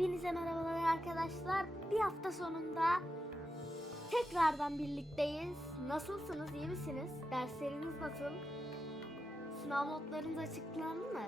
Hepinize merhabalar arkadaşlar. Bir hafta sonunda tekrardan birlikteyiz. Nasılsınız? iyi misiniz? Dersleriniz nasıl? Sınav notlarınız açıklandı mı?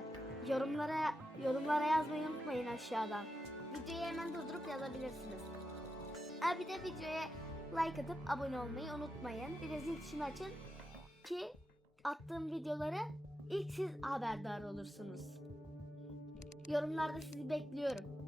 Yorumlara yorumlara yazmayı unutmayın aşağıdan. Videoyu hemen durdurup yazabilirsiniz. Ha bir de videoya like atıp abone olmayı unutmayın. Bir de zil tuşunu açın ki attığım videoları ilk siz haberdar olursunuz. Yorumlarda sizi bekliyorum.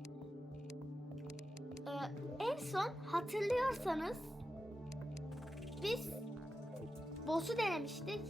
Ee, en son hatırlıyorsanız biz boss'u denemiştik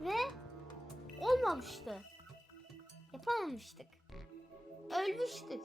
ve olmamıştı. Yapamamıştık. Ölmüştük.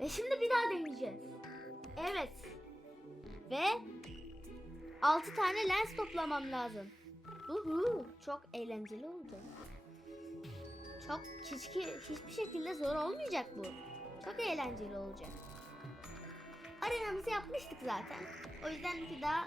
Ve şimdi bir daha deneyeceğiz. Evet. Ve 6 tane lens toplamam lazım. Uhu, çok eğlenceli oldu. Çok hiç, hiçbir şekilde zor olmayacak bu. Çok eğlenceli olacak. Arenamızı yapmıştık zaten. O yüzden bir daha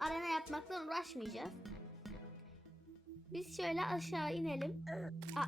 arena yapmakla uğraşmayacağız. Biz şöyle aşağı inelim. Aa.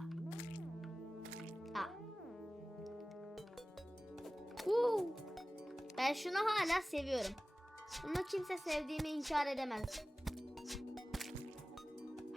Aa. Huu. Ben şunu hala seviyorum. Bunu kimse sevdiğimi inkar edemez.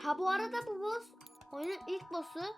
Ha bu arada bu boss oyunun ilk boss'u.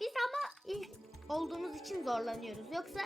Biz ama ilk olduğumuz için zorlanıyoruz. Yoksa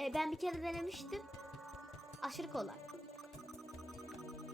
e, ben bir kere denemiştim. Aşırı kolay.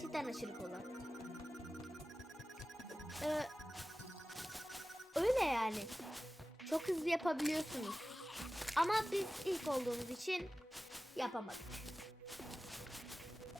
Cidden aşırı kolay. Ee, öyle yani. Çok hızlı yapabiliyorsunuz. Ama biz ilk olduğumuz için yapamadık.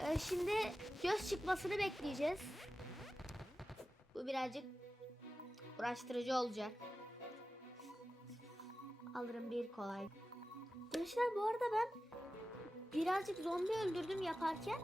Ee, şimdi göz çıkmasını bekleyeceğiz. Bu birazcık uğraştırıcı olacak. Alırım bir kolay. Gençler bu arada ben birazcık zombi öldürdüm yaparken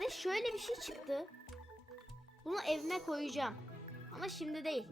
ve şöyle bir şey çıktı. Bunu evime koyacağım. Ama şimdi değil.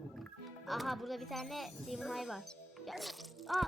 Aha burada bir tane Eye var. Ya, aa,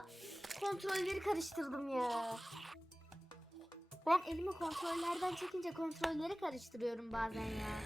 kontrolleri karıştırdım ya. Ben elimi kontrollerden çekince kontrolleri karıştırıyorum bazen ya.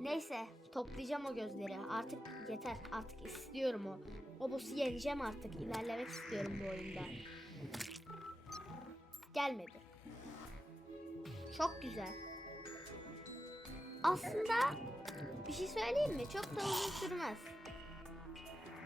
Neyse toplayacağım o gözleri. Artık yeter. Artık istiyorum o. O boss'u yeneceğim artık. İlerlemek istiyorum bu oyunda. Gelmedi. Çok güzel. Aslında bir şey söyleyeyim mi? Çok da uzun sürmez.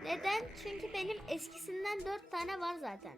Neden? Çünkü benim eskisinden dört tane var zaten.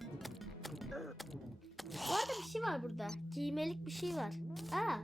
Bu arada bir şey var burada. Giymelik bir şey var. Aa.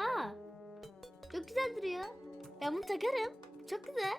Aa. Çok güzel duruyor. Ben bunu takarım. Çok güzel.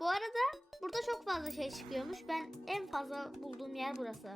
Bu arada burada çok fazla şey çıkıyormuş. Ben en fazla bulduğum yer burası.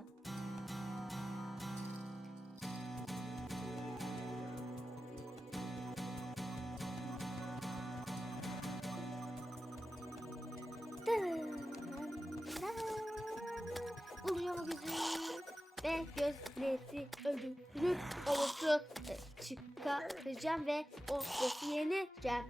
Çıkaracağım ve o boss'u yeneceğim.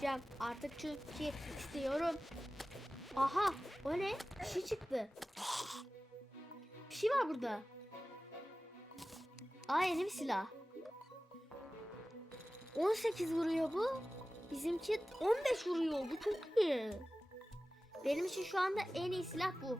Cem. Artık çünkü istiyorum. Aha o ne? Bir şey çıktı. Bir şey var burada. Aa yeni bir silah. 18 vuruyor bu. Bizimki 15 vuruyor. Bu çok iyi. Benim için şu anda en iyi silah bu.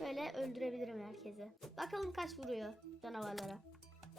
Şöyle öldürebilirim herkesi. Bakalım kaç vuruyor canavarlara.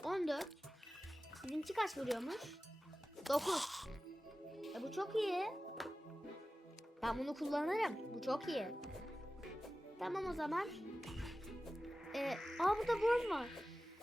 14. Bizimki kaç vuruyormuş? 9. E bu çok iyi. Ben bunu kullanırım. Bu çok iyi. Tamam o zaman. Ee, aa burada worm var.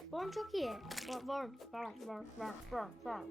Worm çok iyi. Worm, worm, worm, worm, worm, worm,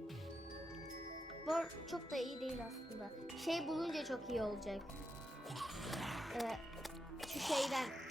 worm. Çok da iyi değil aslında. Şey bulunca çok iyi olacak. Ee, şu şeyden.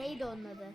Neydi onun adı?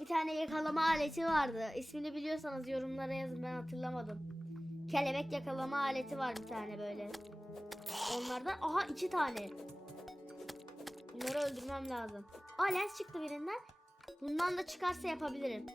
Bir tane yakalama aleti vardı. İsmini biliyorsanız yorumlara yazın ben hatırlamadım. Kelebek yakalama aleti var bir tane böyle. Onlardan aha iki tane. Bunları öldürmem lazım. Aa lens çıktı birinden. Bundan da çıkarsa yapabilirim.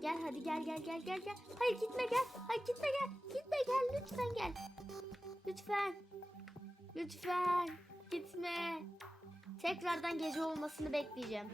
Gel hadi gel gel gel gel gel. Hayır gitme gel. Hayır gitme gel. Gitme gel lütfen gel. Lütfen. Lütfen. Gitme. Tekrardan gece olmasını bekleyeceğim.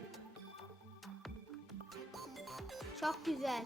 Çok güzel.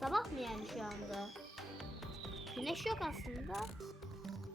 Sabah mı yani şu anda? Güneş yok aslında.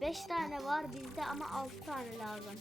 5 tane var bizde ama 6 tane lazım.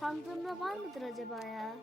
Sandığımda var mıdır acaba ya?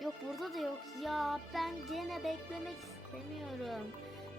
Yok burada da yok. Ya ben gene beklemek istemiyorum.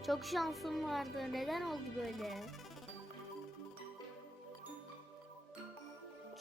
Çok şansım vardı. Neden oldu böyle?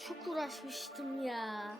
Çok uğraşmıştım ya.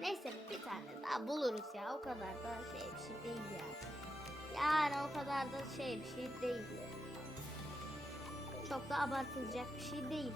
Neyse bir tane daha buluruz ya. O kadar da şey bir şey değil ya. Yani o kadar da şey bir şey değil. Çok da abartılacak bir şey değil.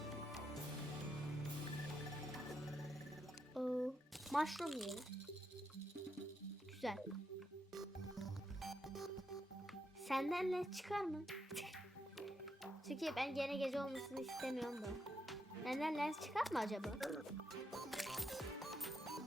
Oo, mushroom yiyelim. Güzel. Senden ne çıkar mı? Çünkü ben gene gece olmasını istemiyorum da. Benden lens çıkar mı acaba?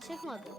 Çıkmadı.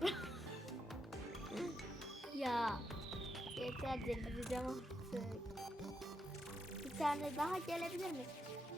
ya yeter delireceğim artık. Bir tane daha gelebilir mi?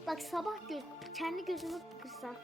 Bak sabah göz kendi gözümü kırsam.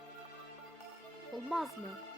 Olmaz mı?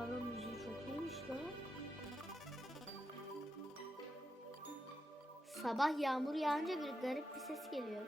Buranın müziği çok iyiymiş lan. Sabah yağmur yağınca bir garip bir ses geliyor.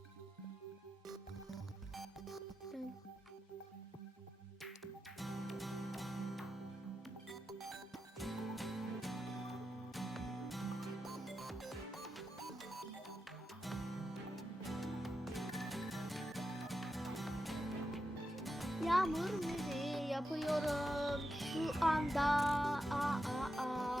Yağmur müziği yapıyorum şu anda. Aa, aa, aa.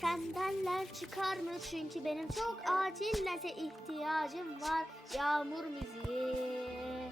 Sendenler çıkar mı? Çünkü benim çok acil lense ihtiyacım var. Yağmur müziği,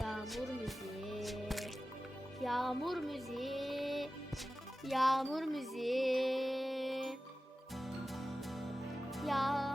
yağmur müziği, yağmur müziği, yağmur müziği, yağmur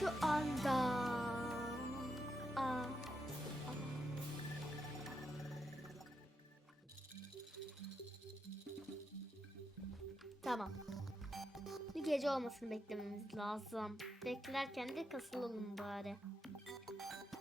şu anda. Aa, Tamam. Bir gece olmasını beklememiz lazım. Beklerken de kasılalım bari.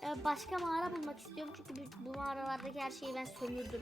Ee, başka mağara bulmak istiyorum çünkü bu- mağaralardaki her şeyi ben sömürdüm.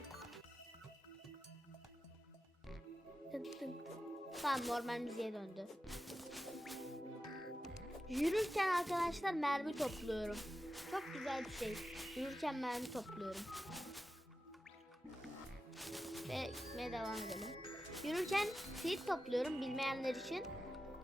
Tamam normal müziğe döndü. Yürürken arkadaşlar mermi topluyorum. Çok güzel bir şey. Yürürken mermi topluyorum. Ve gitmeye devam edelim. Yürürken seed topluyorum bilmeyenler için.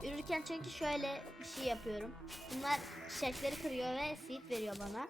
Yürürken çünkü şöyle bir şey yapıyorum. Bunlar çiçekleri kırıyor ve seed veriyor bana.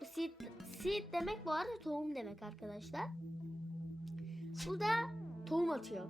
Bu seed, seed demek bu arada tohum demek arkadaşlar. Bu da tohum atıyor.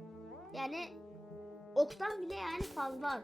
Yani oktan bile yani fazla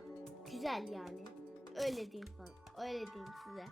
güzel yani. Öyle diyeyim falan. Öyle diyeyim size.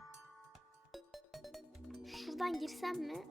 Şuradan girsem mi?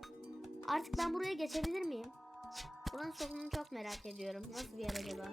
Artık ben buraya geçebilir miyim? Buranın sonunu çok merak ediyorum. Nasıl bir yer acaba?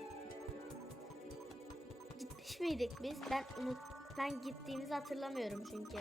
Gitmiş miydik biz? Ben unut ben gittiğimizi hatırlamıyorum çünkü.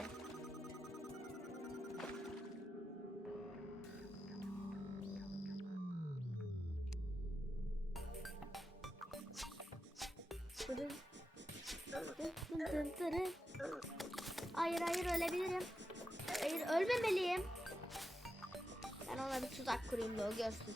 Tuzak kurayım da o görsün.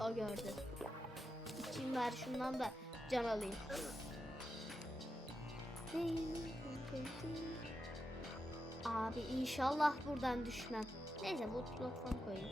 O gördü. İçeyim bari şundan da can alayım. Abi inşallah buradan düşmem. Neyse bu platform koyayım.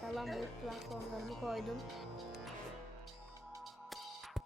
Kalan bu platformlarımı koydum.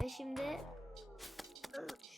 Ve şimdi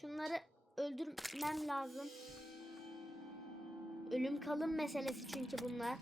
şunları öldürmem lazım. Ölüm kalım meselesi çünkü bunlar.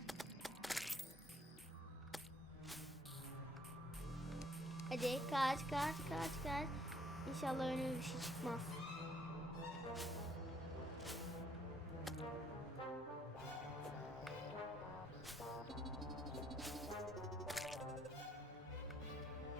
Hadi kaç kaç kaç kaç. İnşallah önüme bir şey çıkmaz.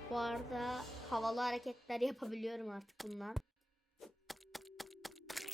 Bu arada havalı hareketler yapabiliyorum artık bundan.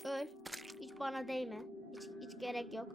Öl. Hiç bana değme. Hiç, gerek yok.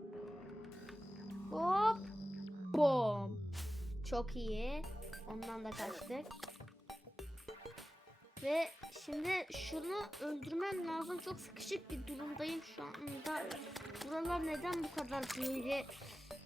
Hop. Bom. Çok iyi. Ondan da kaçtık. Ve şimdi şunu öldürmem lazım. Çok sıkışık bir durumdayım şu anda. Buralar neden bu kadar böyle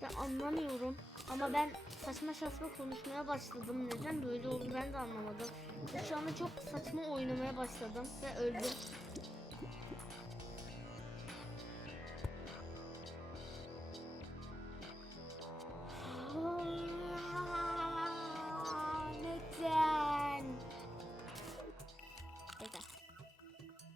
de anlamıyorum. Ama ben saçma saçma konuşmaya başladım. Neden böyle oldu ben de anlamadım. Şu anda çok saçma oynamaya başladım ve öldüm.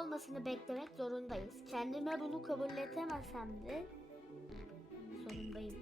Olmasını beklemek zorundayız. Kendime bunu kabul edemesem de zorundayım.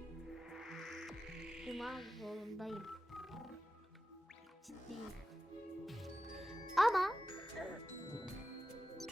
Buna zorundayım. Ciddiyim. Ama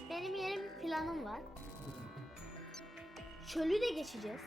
benim bir planım var. Çölü de geçeceğiz.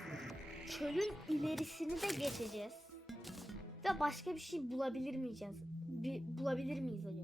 Çölün ilerisini de geçeceğiz. Ve başka bir şey bulabilir miyiz? Bir, bulabilir miyiz acaba?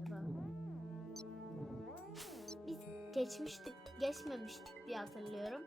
Geçmiştik, geçmemiştik diye hatırlıyorum.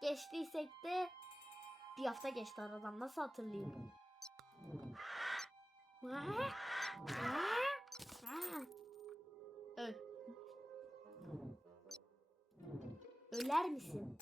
Geçtiysek de bir hafta geçti aradan. Nasıl hatırlayayım? Öl. Öler misin?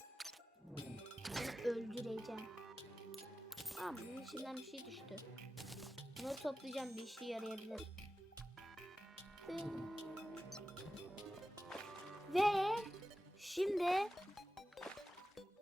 Seni öldüreceğim. Aa, bunun içinden bir şey düştü. Bunları toplayacağım bir işe yarayabilir. Dın. Ve şimdi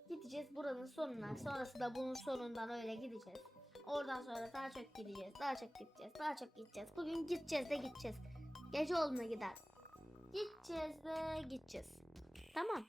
gideceğiz buranın sonuna. Sonrası da bunun sonundan öyle gideceğiz. Oradan sonra daha çok gideceğiz. Daha çok gideceğiz. Daha çok gideceğiz. Bugün gideceğiz de gideceğiz. Gece olduğuna gider. Gideceğiz de gideceğiz. Tamam.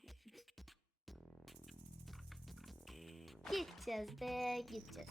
Gideceğiz de gideceğiz.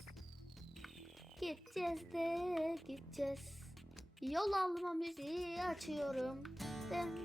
Gideceğiz de gideceğiz. Yol alma müziği açıyorum. Dın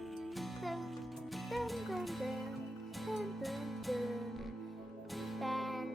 dın Dın dın dın dın dın dın. Ben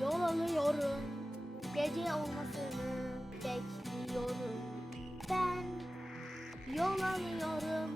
yol alıyorum. Gece olmasını bekliyorum. Ben yol alıyorum.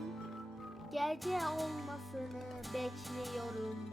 Gece olmasını bekliyorum.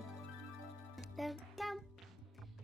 Dın dın.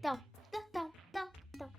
Dın dın dın dın dın.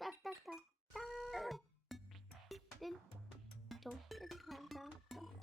Dın dın dın dın. Dın. Dın dın dın dın.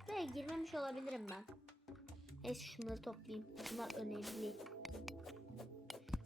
Buraya girmemiş olabilirim ben. Neyse şunları toplayayım. Bunlar önemli.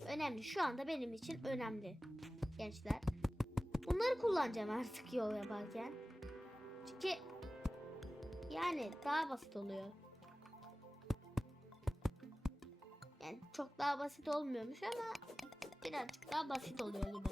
Önemli. Şu anda benim için önemli. Gençler. Bunları kullanacağım artık yol yaparken. Çünkü yani daha basit oluyor. Yani çok daha basit olmuyormuş ama birazcık daha basit oluyor gibi.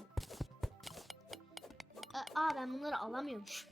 Aa, Aa ben bunları alamıyormuş.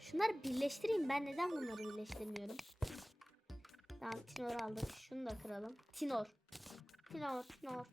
Şunları birleştireyim. Ben neden bunları birleştirmiyorum? Tamam Tinor aldık. Şunu da kıralım. Tinor. Tinor, Tinor.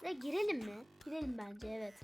Buraya girelim mi? Girelim bence evet.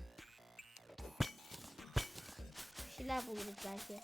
Bir şeyler buluruz belki.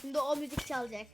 Şimdi o müzik çalacak.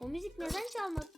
O müzik neden çalmadı?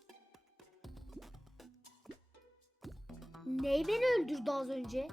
Ney beni öldürdü az önce?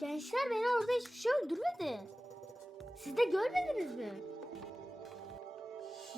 Gençler beni orada hiçbir şey öldürmedi. Siz de görmediniz mi?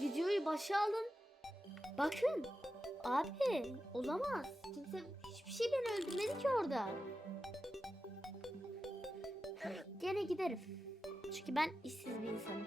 Videoyu başa alın. Bakın. Abi olamaz. Kimse hiçbir şey beni öldürmedi ki orada. Gene giderim. Çünkü ben işsiz bir insanım.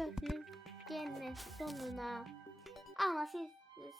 Çöplük gene sonuna ama sizi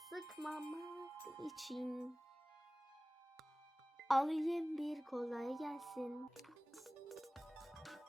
sıkmamak için alayım bir kolay gelsin.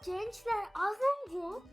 Gençler az önce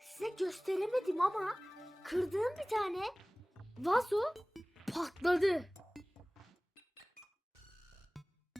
size gösteremedim ama kırdığım bir tane vazo patladı.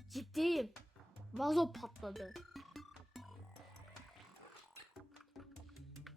Ciddiyim. Vazo patladı.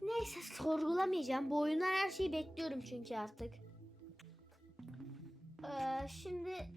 Neyse sorgulamayacağım. Bu oyundan her şeyi bekliyorum çünkü artık. Ee, şimdi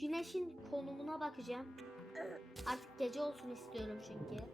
güneşin konumuna bakacağım. Artık gece olsun istiyorum çünkü.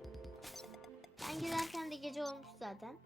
Ben giderken de gece olmuş zaten.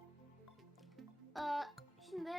Aa, şimdi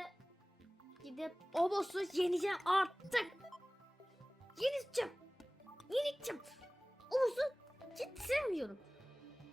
gidip o boss'u yeneceğim artık. Yeneceğim. Yeneceğim. O boss'u hiç sevmiyorum.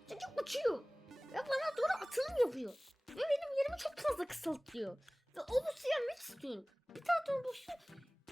Çünkü uçuyor. Ve bana doğru atılım yapıyor. Ve benim yerimi çok fazla kısaltıyor. Ve o boss'u yenmek istiyorum. Bir tane o boss'u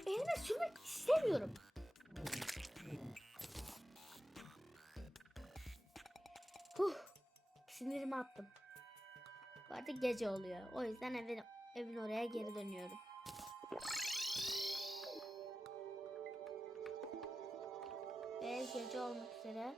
elime sürmek istemiyorum. Huh. Sinirimi attım. Bu arada gece oluyor. O yüzden evin, evin oraya geri dönüyorum. Ve gece olmak üzere.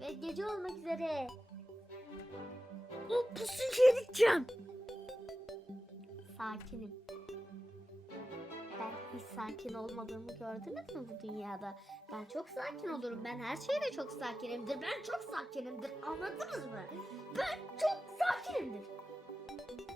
Ve gece olmak üzere. O pusu yeneceğim. Sakinim. Ben hiç sakin olmadığımı gördünüz mü bu dünyada? Ben çok sakin olurum. Ben her şeyde çok sakinimdir. Ben çok sakinimdir. Anladınız mı? Ben çok sakinimdir.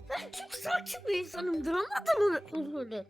Ben çok sakin bir insanımdır. Anladın mı? Öyle.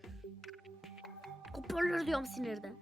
Hoparlör diyorum sinirden.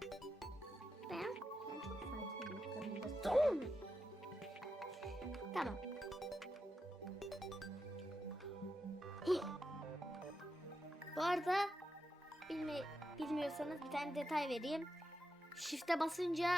Bu arada bilme, bilmiyorsanız bir tane detay vereyim. Shift'e basınca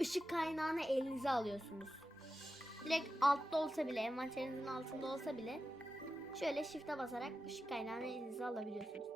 ışık kaynağını elinize alıyorsunuz. Direkt altta olsa bile, envanterinizin altında olsa bile şöyle shift'e basarak ışık kaynağını elinize alabiliyorsunuz.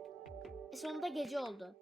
E sonunda gece oldu.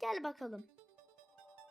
Gel bakalım.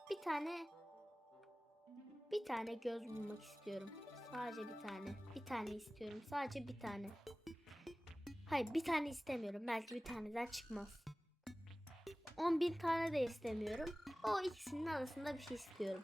Bir tane bir tane göz bulmak istiyorum. Sadece bir tane. Bir tane istiyorum. Sadece bir tane. Hayır bir tane istemiyorum. Belki bir taneden çıkmaz. 10 bin tane de istemiyorum. O ikisinin arasında bir şey istiyorum.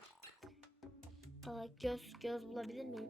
Aa, göz göz bulabilir miyim?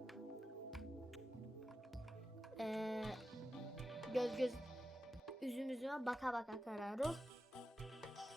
Ee, göz göz üzüm üzüme baka baka kararı.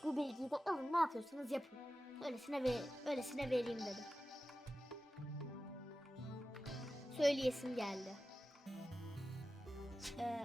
Bu bilgiyi de alın ne yapıyorsanız yapın. Öylesine ve öylesine vereyim dedim. Söyleyesim geldi. Ee,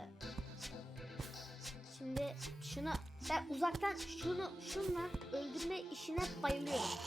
şimdi şunu ben uzaktan şunu şunla öldürme işine bayılıyorum.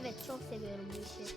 Evet çok seviyorum bu işi.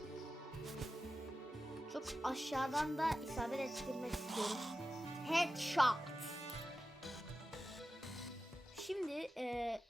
Çok aşağıdan da isabet ettirmek istiyorum. Headshot. Şimdi e,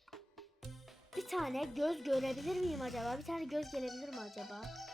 bir tane göz görebilir miyim acaba? Bir tane göz gelebilir mi acaba?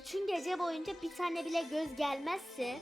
Bütün gece boyunca bir tane bile göz gelmezse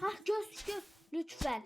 Ha göz göz lütfen.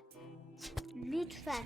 Lütfen.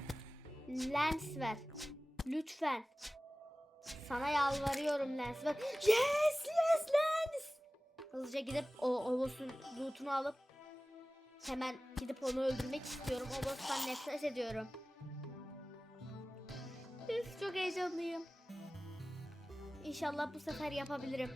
Lens ver. Lütfen. Sana yalvarıyorum lens ver. Yes yes lens. Hızlıca gidip o Ovos'un lootunu alıp hemen gidip onu öldürmek istiyorum. Ovos'tan nefret ediyorum. Üf, çok heyecanlıyım. İnşallah bu sefer yapabilirim.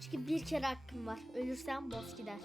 Çünkü bir kere hakkım var. Ölürsem boss gider.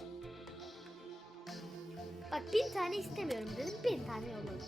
Bak bin tane istemiyorum dedim. Bin tane yolladım.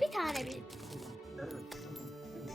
Bir tane bir...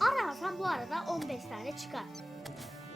Arasam bu arada 15 tane çıkar.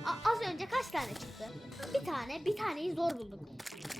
A- az önce kaç tane çıktı? Bir tane, bir taneyi zor bulduk.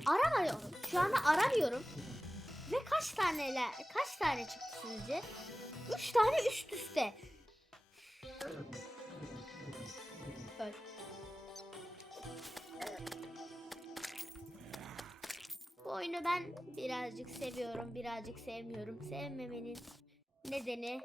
Aramıyorum. Şu anda aramıyorum. Ve kaç taneler, kaç tane çıktı sizce? 3 tane üst üste. Oyunu ben birazcık seviyorum, birazcık sevmiyorum. Sevmemenin nedeni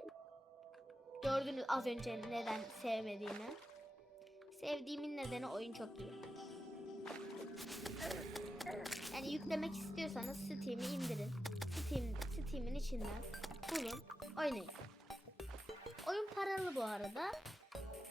gördünüz az önce neden sevmediğimi. Sevdiğimin nedeni oyun çok iyi. Yani yüklemek istiyorsanız Steam'i indirin. Steam, Steam'in içinden bulun, oynayın. Oyun paralı bu arada.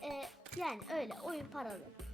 Ee, yani öyle oyun paralı.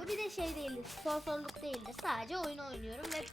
Bu bir de şey değildir, sponsorluk değildir. Sadece oyunu oynuyorum ve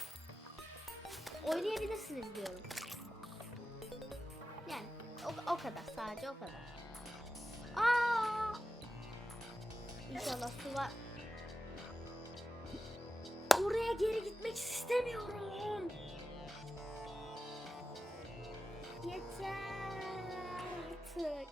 oynayabilirsiniz diyorum. Yani o, o kadar, sadece o kadar. Aa! İnşallah su var. Oraya geri gitmek istemiyorum. Yeter artık.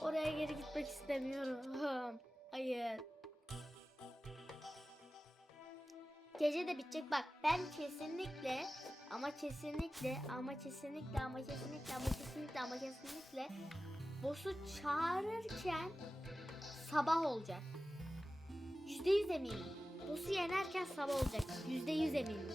Oraya geri gitmek istemiyorum. Hayır. Gece de bitecek. Bak ben kesinlikle Ama kesinlikle ama kesinlikle ama kesinlikle ama kesinlikle ama kesinlikle boss'u çağırırken sabah olacak. Yüzde yüz eminim. Boss'u yenerken sabah olacak. Yüzde yüz eminim.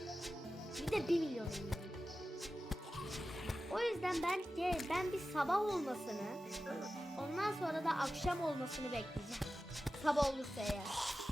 Bir de bir milyon eminim. O yüzden ben ben bir sabah olmasını ondan sonra da akşam olmasını bekleyeceğim. Sabah olursa eğer.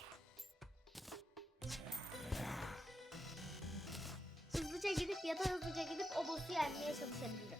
Ya da hızlıca gidip o boss'u yenmeye çalışabilirim.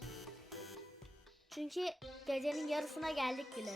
Çünkü gecenin yarısına geldik bile.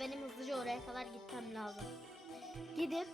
Benim hızlıca oraya kadar gitmem lazım. Gidip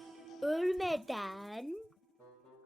ölmeden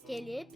gelip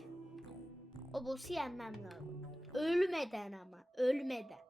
o boss'u yenmem lazım. Ölmeden ama. Ölmeden.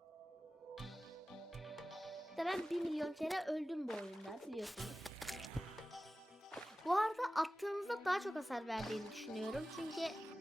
İşte ben bir milyon kere öldüm bu oyunda biliyorsunuz. Bu arada attığımızda daha çok hasar verdiğini düşünüyorum. Çünkü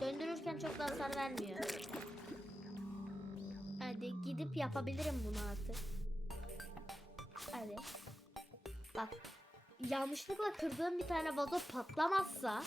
döndürürken çok da hasar vermiyor. Hadi gidip yapabilirim bunu artık. Hadi. Bak. Yanlışlıkla kırdığım bir tane vazo patlamazsa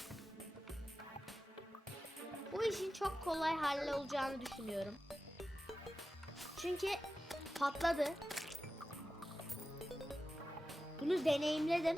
bu işin çok kolay hallolacağını düşünüyorum. Çünkü patladı. Bunu deneyimledim.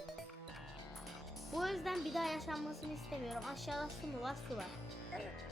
Bu yüzden bir daha yaşanmasını istemiyorum. Aşağıda su mu var? Su var.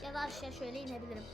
Ya da aşağı şöyle inebilirim.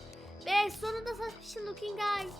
Ve sonunda suspicion looking guy.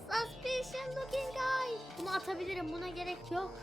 Suspicion looking guy. Bunu atabilirim. Buna gerek yok.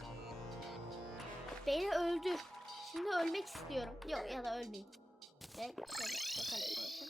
Beni öldür. Şimdi ölmek istiyorum. Yok ya da ölmeyeyim. Ve şöyle bakalım potion.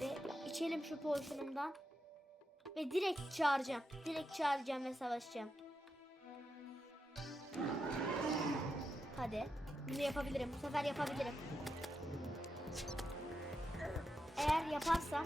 Ve içelim şu potion'umdan. Ve direkt çağıracağım. Direkt çağıracağım ve savaşacağım. Hadi. Bunu yapabilirim. Bu sefer yapabilirim. Eğer yaparsam,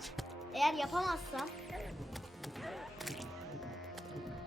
eğer yapamazsam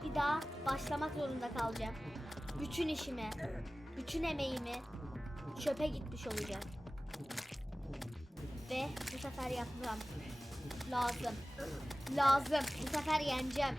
bir daha başlamak zorunda kalacağım. Bütün işime, bütün emeğimi çöpe gitmiş olacak. Ve bu sefer yapacağım. Lazım. Lazım. Bu sefer yeneceğim.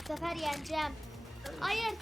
Bu sefer yeneceğim. Hayır.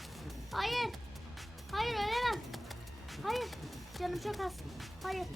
Hayır. Hayır ölemem. Hayır. Canım çok az. Hayır.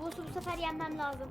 Boss'u bu sefer yenmem lazım.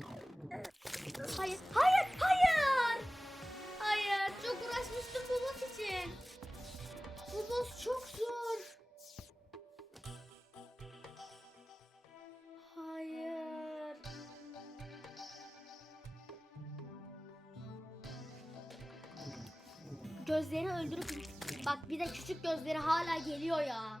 Gözleri hala geliyor ya.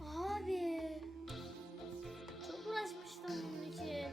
Abi. Çok uğraşmıştım bunun için.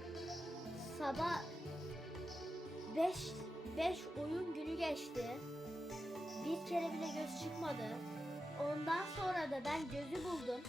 Sabah 5 5 oyun günü geçti. Bir kere bile göz çıkmadı. Ondan sonra da ben gözü buldum.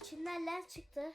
İçinden lens çıktı.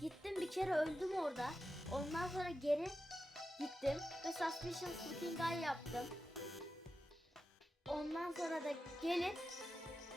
Gittim bir kere öldüm orada. Ondan sonra geri gittim ve suspicious looking guy yaptım. Ondan sonra da gelip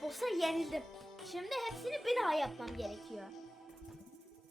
boss'a yenildim. Şimdi hepsini bir daha yapmam gerekiyor.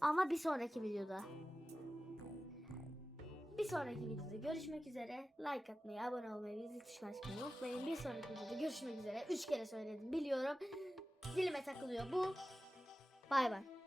Ama bir sonraki videoda. Bir sonraki videoda görüşmek üzere. Like atmayı, abone olmayı, bizi tuşuna unutmayın. Bir sonraki videoda görüşmek üzere. Üç kere söyledim biliyorum. Dilime takılıyor bu. Bay bay.